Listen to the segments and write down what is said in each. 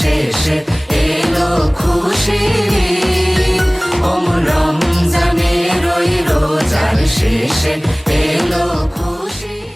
শেষে এলো ওই রোজার শেষে এলো খুশির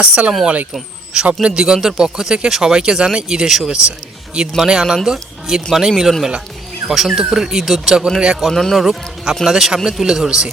আসসালামু আলাইকুম। স্বপ্নের দিগন্তর পক্ষ থেকে সবাইকে জানাই ঈদের শুভেচ্ছা। ঈদ মানে আনন্দ, ঈদ মানেই মিলন মেলা। বসন্তপুরের ঈদ উদযাপনের এক অনন্য রূপ আপনাদের সামনে তুলে ধরছি।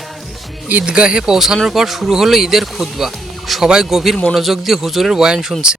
ঈদগাহে পৌঁছানোর পর শুরু হলো ঈদের খুতবা। সবাই গভীর মনোযোগ দিয়ে হুজুরের বয়ান শুনছে।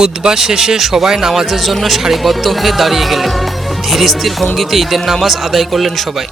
খুতবা শেষে সবাই নামাজের জন্য সারিবদ্ধ হয়ে দাঁড়িয়ে গেলেন। ধীরস্থির ভঙ্গিতে ঈদের নামাজ আদায় করলেন সবাই।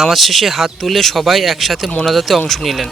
নামাজ শেষে হাত তুলে সবাই একসাথে মোনাজাতে অংশ নিলেন।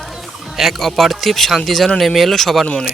এক অপার্থিব শান্তি যেন নেমে এলো সবার মনে।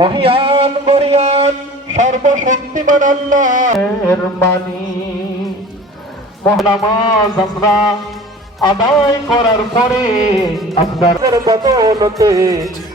মহিয়ান, মরিয়ান, সর্বশক্তিমান আল্লাহের আদায় করার পরে আপনার বদলতে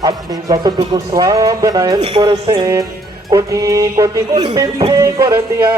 আপনি যতটুকু সব নায়ন করেছেন, কোটি কোটি গুণ বৃদ্ধি করে দিয়া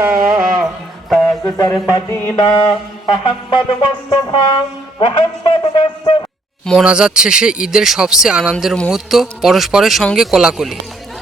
মোনাজাত শেষে ঈদের সবচেয়ে আনন্দের মুহূর্ত পরস্পরের সঙ্গে কোলাকুলি।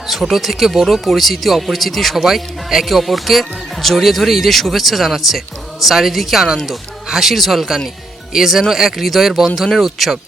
ছোট থেকে বড় পরিচিতি, অপরিচিতি সবাই একে অপরকে জড়িয়ে ধরে ঈদের শুভেচ্ছা জানাচ্ছে। চারিদিকে আনন্দ, হাসির ঝলকানি, এ যেন এক হৃদয়ের বন্ধনের উৎসব।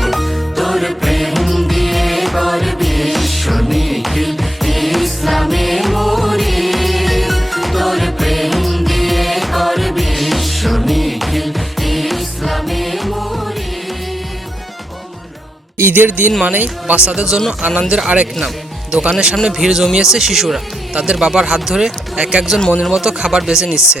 ঈদের দিন মানেই বাচ্চাদের জন্য আনন্দের আরেক নাম। দোকানের সামনে ভিড় জমিয়েছে শিশুরা। তাদের বাবার হাত ধরে এক একজন মনের মতো খাবার বেছে নিচ্ছে।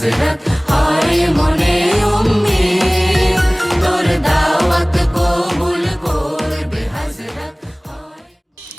হযরত হয় মনে উম্মিদ তোর দাওয়াত কবুল করবে হযরত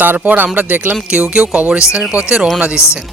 তারপর আমরা দেখলাম কেউ কেউ কবরস্থানের পথে রওনা দিচ্ছেন,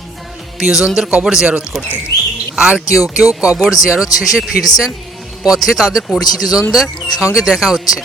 প্রিয়জনদের কবর জিয়ারত করতে। আর কেউ কেউ কবর জিয়ারত শেষে ফিরছেন, পথে তাদের পরিচিতজনদের সঙ্গে দেখা হচ্ছে।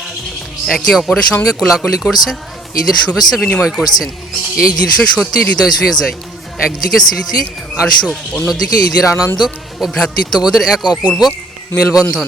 একে অপরের সঙ্গে কোলাকুলি করছেন, ঈদের শুভেচ্ছা বিনিময় করছেন। এই দৃশ্য সত্যিই হৃদয় ছুঁয়ে যায়। একদিকে স্মৃতি আর সুখ অন্যদিকে ঈদের আনন্দ ও ভ্রাতৃত্ববোধের এক অপূর্ব মেলবন্ধন।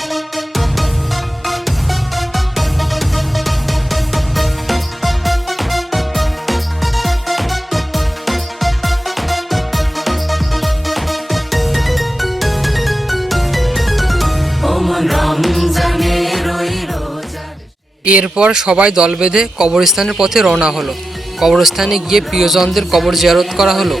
এরপর সবাই দল বেঁধে কবরস্থানের পথে রওনা হলো। কবরস্থানে গিয়ে প্রিয়জনদের কবর জিয়ারত করা হলো।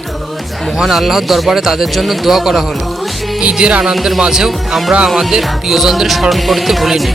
মহান আল্লাহর দরবারে তাদের জন্য দোয়া করা হলো। ঈদের আনন্দের মাঝেও আমরা আমাদের প্রিয়জনদের স্মরণ করতে ভুলিনি।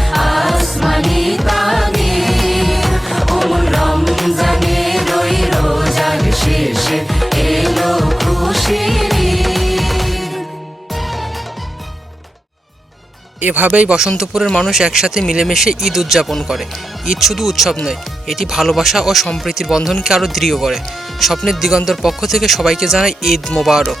এভাবেই বসন্তপুরের মানুষ একসাথে মিলেমিশে ঈদ উদযাপন করে। ঈদ শুধু উৎসব নয়, এটি ভালোবাসা ও সম্প্রীতির বন্ধনকে আরও দৃঢ় করে। স্বপ্নের দিগন্তর পক্ষ থেকে সবাইকে জানায় ঈদ মোবারক।